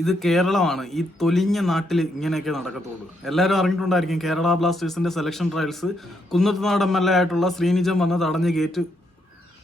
ഇത് കേരളമാണ്. ഈ തൊലിഞ്ഞ നാട്ടിൽ ഇങ്ങനെയൊക്കെ നടക്കത്തുള്ളൂ. എല്ലാവരും അറിഞ്ഞിട്ടുണ്ടായിരിക്കും കേരള ബ്ലാസ്റ്റേഴ്സിന്റെ selection trials Kunnathunad M L A ആയിട്ടുള്ള ശ്രീനിജം വന്ന് തടഞ്ഞ് ഗേറ്റ്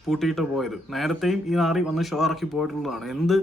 പൂട്ടിയിട്ട് പോയത്. നേരത്തെയും ഈ നാറി വന്ന് ഷോ ഇറക്കി പോയിട്ടുള്ളതാണ്. എന്ത്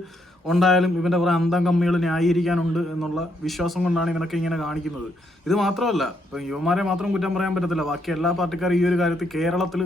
ഉണ്ടായാലും ഇവന്റെ കുറെ അന്തം കമ്മികൾ ന്യായീകരിക്കാനുണ്ട് എന്നുള്ള വിശ്വാസം കൊണ്ടാണ് ഇവനൊക്കെ ഇങ്ങനെ കാണിക്കുന്നത്. ഇത് മാത്രമല്ല ഇപ്പൊ യുവമാരെ മാത്രം കുറ്റം പറയാൻ പറ്റത്തില്ല. ബാക്കി എല്ലാ പാർട്ടിക്കാരും ഈ ഒരു കാര്യത്തിൽ കേരളത്തിൽ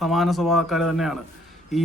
സമാന സ്വഭാവക്കാർ തന്നെയാണ്. ഈ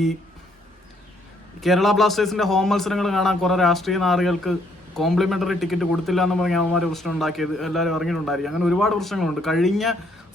കേരള ബ്ലാസ്റ്റേഴ്സിന്റെ ഹോം മത്സരങ്ങൾ കാണാൻ കുറെ രാഷ്ട്രീയ നാറികൾക്ക് കോംപ്ലിമെന്ററി ടിക്കറ്റ് കൊടുത്തില്ല എന്ന് പറഞ്ഞ അവന്മാർ പ്രശ്നം ഉണ്ടാക്കിയത് എല്ലാവരും അറിഞ്ഞിട്ടുണ്ടായിരിക്കും. അങ്ങനെ ഒരുപാട് പ്രശ്നങ്ങളുണ്ട്. കഴിഞ്ഞ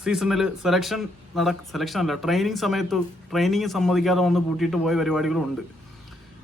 സീസണിൽ സെലക്ഷൻ നട സെലക്ഷൻ അല്ല ട്രെയിനിങ് സമയത്ത് ട്രെയിനിങ് സമ്മതിക്കാതെ വന്ന് പൂട്ടിയിട്ട് പോയ പരിപാടികളുണ്ട്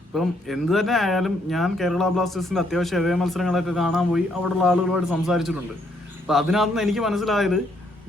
ഇപ്പം എന്ത് തന്നെ ആയാലും ഞാൻ കേരള ബ്ലാസ്റ്റേഴ്സിന്റെ അത്യാവശ്യം എവേ മത്സരങ്ങളൊക്കെ കാണാൻ പോയി. അവിടെയുള്ള ആളുകളുമായിട്ട് സംസാരിച്ചിട്ടുണ്ട്. അപ്പൊ അതിനകത്ത് എനിക്ക് മനസ്സിലായത്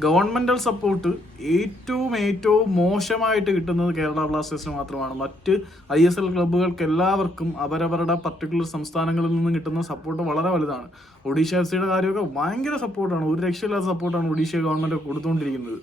ഗവൺമെന്റൽ സപ്പോർട്ട് ഏറ്റവും ഏറ്റവും മോശമായിട്ട് കിട്ടുന്നത് കേരള ബ്ലാസ്റ്റേഴ്സിന് മാത്രമാണ്. മറ്റ് ഐ എസ് എൽ ക്ലബ്ബുകൾക്ക് എല്ലാവർക്കും അവരവരുടെ പർട്ടിക്കുലർ സംസ്ഥാനങ്ങളിൽ നിന്ന് കിട്ടുന്ന സപ്പോർട്ട് വളരെ വലുതാണ്. ഒഡീഷ എഫ് സിയുടെ കാര്യമൊക്കെ ഭയങ്കര സപ്പോർട്ടാണ് ഒരു രക്ഷയില്ലാത്ത സപ്പോർട്ടാണ് ഒഡീഷ ഗവൺമെന്റ് കൊടുത്തുകൊണ്ടിരിക്കുന്നത്.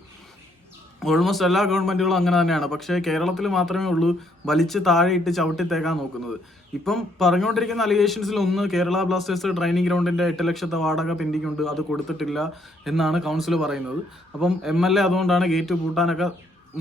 ഓൾമോസ്റ്റ് എല്ലാ ഗവൺമെന്റുകളും അങ്ങനെ തന്നെയാണ്. പക്ഷേ കേരളത്തിൽ മാത്രമേ ഉള്ളൂ വലിച്ച് താഴെ ഇട്ട് ചവിട്ടി തേക്കാൻ നോക്കുന്നത്. ഇപ്പം പറഞ്ഞുകൊണ്ടിരിക്കുന്ന അലിഗേഷൻസിൽ ഒന്ന് കേരള ബ്ലാസ്റ്റേഴ്സ് ട്രെയിനിങ് ഗ്രൗണ്ടിന്റെ എട്ട് ലക്ഷത്തെ വാടക പെൻഡിങ്ങുണ്ട് അത് കൊടുത്തിട്ടില്ല എന്നാണ് കൗൺസിൽ പറയുന്നത്. അപ്പം എം എൽ എ അതുകൊണ്ടാണ് ഗേറ്റ് പൂട്ടാനൊക്കെ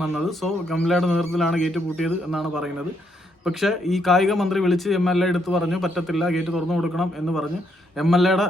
വന്നത്. സോ കമലയുടെ നേതൃത്വത്തിലാണ് ഗേറ്റ് പൂട്ടിയത് എന്നാണ് പറയുന്നത്. പക്ഷേ ഈ കായിക മന്ത്രി വിളിച്ച് എം എൽ എ എടുത്ത് പറഞ്ഞു പറ്റത്തില്ല ഗേറ്റ് തുറന്നു കൊടുക്കണം എന്ന് പറഞ്ഞ് എം എൽ എയുടെ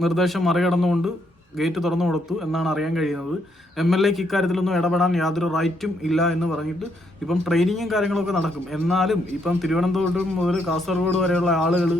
നിർദ്ദേശം മറികടന്നുകൊണ്ട് ഗേറ്റ് തുറന്നു കൊടുത്തു എന്നാണ് അറിയാൻ കഴിയുന്നത്. എം എൽ എക്ക് ഇക്കാര്യത്തിലൊന്നും ഇടപെടാൻ യാതൊരു റൈറ്റും ഇല്ല എന്ന് പറഞ്ഞിട്ട് ഇപ്പം ട്രെയിനിങ്ങും കാര്യങ്ങളൊക്കെ നടക്കും. എന്നാലും ഇപ്പം തിരുവനന്തപുരം മുതൽ കാസർഗോഡ് വരെയുള്ള ആളുകൾ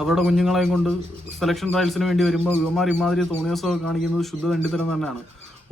അവരുടെ കുഞ്ഞുങ്ങളെയും കൊണ്ട് സെലക്ഷൻ ട്രയൽസിന് വേണ്ടി വരുമ്പോൾ യുവമാർ ഇമാതിരി തോന്നിയസമൊക്കെ കാണിക്കുന്നത് ശുദ്ധ ദണ്ഡിത്തരം തന്നെയാണ്.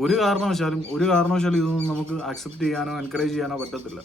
ഒരു കാരണവശാലും ഒരു കാരണവശാലും ഇതൊന്നും നമുക്ക് അക്സെപ്റ്റ് ചെയ്യാനോ എൻകറേജ് ചെയ്യാനോ പറ്റത്തില്ല.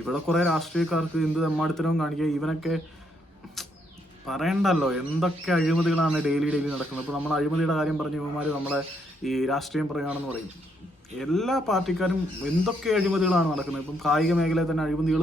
ഇവിടെ കുറേ രാഷ്ട്രീയക്കാർക്ക് എന്ത് തെമ്മാടിത്തരവും കാണിക്കുക ഇവനൊക്കെ പറയണ്ടല്ലോ എന്തൊക്കെ അഴിമതികളാണ് ഡെയിലി ഡെയിലി നടക്കുന്നത്. ഇപ്പോൾ നമ്മൾ അഴിമതിയുടെ കാര്യം പറഞ്ഞ യുവമാർ നമ്മളെ ഈ രാഷ്ട്രീയം പറയുകയാണെന്ന് പറയും. എല്ലാ പാർട്ടിക്കാരും എന്തൊക്കെ അഴിമതികളാണ് നടക്കുന്നത്. ഇപ്പം കായിക മേഖലയിൽ തന്നെ അഴിമതികൾ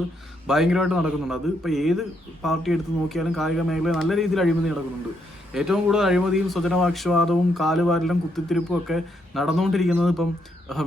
ഭയങ്കരമായിട്ട് നടക്കുന്നുണ്ട്. അത് ഇപ്പം ഏത് പാർട്ടി എടുത്ത് നോക്കിയാലും കായിക മേഖലയിൽ നല്ല രീതിയിൽ അഴിമതി നടക്കുന്നുണ്ട്. ഏറ്റവും കൂടുതൽ അഴിമതിയും സ്വജനവാക്ഷവാദവും കാലുവാരലും കുത്തിത്തിരിപ്പും ഒക്കെ നടന്നുകൊണ്ടിരിക്കുന്നത് ഇപ്പം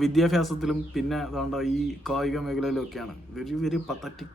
വിദ്യാഭ്യാസത്തിലും പിന്നെ അതുകൊണ്ട് ഈ കായിക മേഖലയിലും ഒക്കെയാണ്. Very very pathetic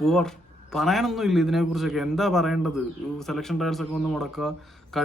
poor. പറയാനൊന്നും ഇല്ല ഇതിനെക്കുറിച്ചൊക്കെ. എന്താ പറയേണ്ടത്? സെലക്ഷൻ ട്രയൽസ് ഒക്കെ ഒന്ന് മുടക്കുക.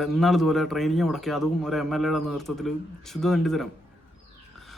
എന്നാൽ ഇതുപോലെ ട്രെയിനിങ് മുടക്കുക അതും ഒരു എം എൽ എയുടെ നേതൃത്വത്തിൽ ശുദ്ധ ദണ്ഡിതരം.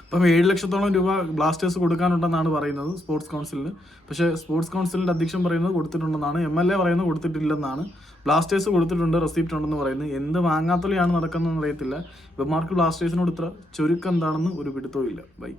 അപ്പം ഏഴ് ലക്ഷത്തോളം രൂപ ബ്ലാസ്റ്റേഴ്സ് കൊടുക്കാനുണ്ടെന്നാണ് പറയുന്നത് സ്പോർട്സ് കൗൺസിലിന് പക്ഷേ സ്പോർട്സ് കൗൺസിലിന്റെ അധ്യക്ഷൻ പറയുന്നത് കൊടുത്തിട്ടുണ്ടെന്നാണ്. എം എൽ എ പറയുന്നത് കൊടുത്തിട്ടില്ലെന്നാണ്. ബ്ലാസ്റ്റേഴ്സ് കൊടുത്തിട്ടുണ്ട് റെസിപ്റ്റ് ഉണ്ടെന്ന് പറയുന്നത്. എന്ത് വാങ്ങാത്തലയാണ് നടക്കുന്നതെന്ന് അറിയത്തില്ല. ഇവന്മാർക്ക് ബ്ലാസ്റ്റേഴ്സിനോട് ഇത്ര ചുരുക്കം എന്താണെന്ന് ഒരു പിടുത്തവും ഇല്ല. ബൈ